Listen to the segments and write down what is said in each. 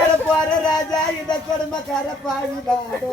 அக்கறை போற ராஜா இந்த கொடுமைக்கார பாவிதானோ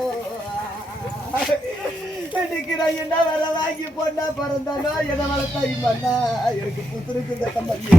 இன்னைக்கு நான் என்ன வர வாங்கி பொண்ணா பிறந்தானோ என்ன வளர்த்தா இம்மண்ணா எனக்கு புத்துருக்கு இந்த கம்பெனி.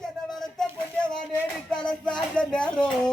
என்ன வளர்த்த புண்ணியவானே நீ தலை சாஞ்ச நேரம்.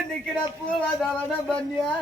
இன்னைக்கு நான் பூவாதவன பண்ணியா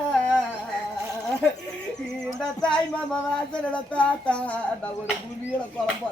இந்த தாய் மாமா வாசலோட தாத்தா நான் ஒரு பூமியில குளம்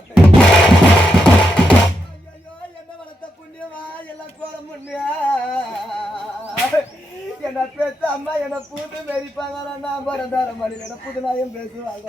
புண்ணியமா? எல்லாம் கோலம் புண்ணியா என்ன பெத்த அம்மா என்ன புது மெரிப்பாங்க நான் பிறந்தார மணில என்ன புது நாயம் பேசுவாங்க?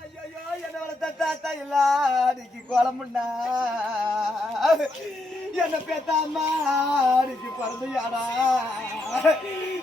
ஐயோ என்ன வளர்த்த தாத்தா இல்ல அன்னைக்கு குழம்புண்டா என்ன பேத்த அம்மா அன்னைக்கு பிறந்து யாடா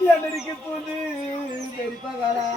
என்னடிக்கு புது பெரியப்பாங்களா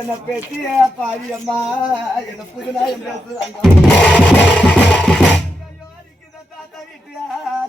என்ன பேத்திய பாவி அம்மா என்ன புதுநாயம் பேசுறாங்க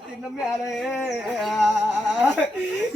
தின்ன மேலே.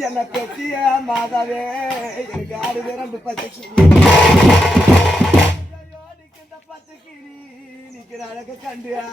என்ன பெத்திய மாதாவே எனக்கு ஆறு பேர் ரெண்டு பச்சை ஐயோ, நிக்கின்ற அழக கண்டியா.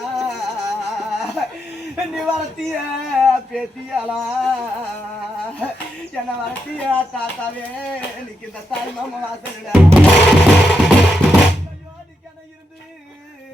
நீ வளர்த்திய பேத்தியாளா. என்ன வளர்த்திய தாத்தாவே நிக்கின்ற தாய் மாமா வாசலிட ஐயோ, இருந்து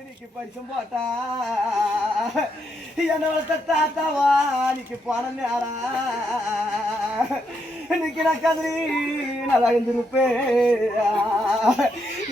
நிக்கி பரிசம் போட்டா. என்ன வளர்த்த தாத்தாவா நிக்கி போன நேரா இன்னைக்கு நான் கதறி நல்லா இருந்திருப்பேன்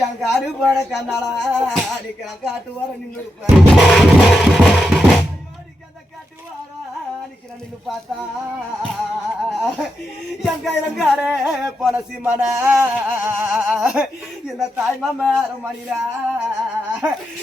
என் காடு போட கண்ணாடா இன்னைக்கு நான் காட்டு வர நின்று இருப்பேன் காட்டு வர? அன்னைக்கு நான் நின்று பார்த்தா? என் கையிலங்கார போன சீமான. என்ன தாய் மாமா மணிரா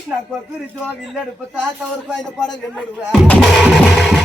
நான் கொக்குரி வில்லடுப்பு தாத்தவருக்கும் தாத்தா படம் வெள்ளிடுவேன்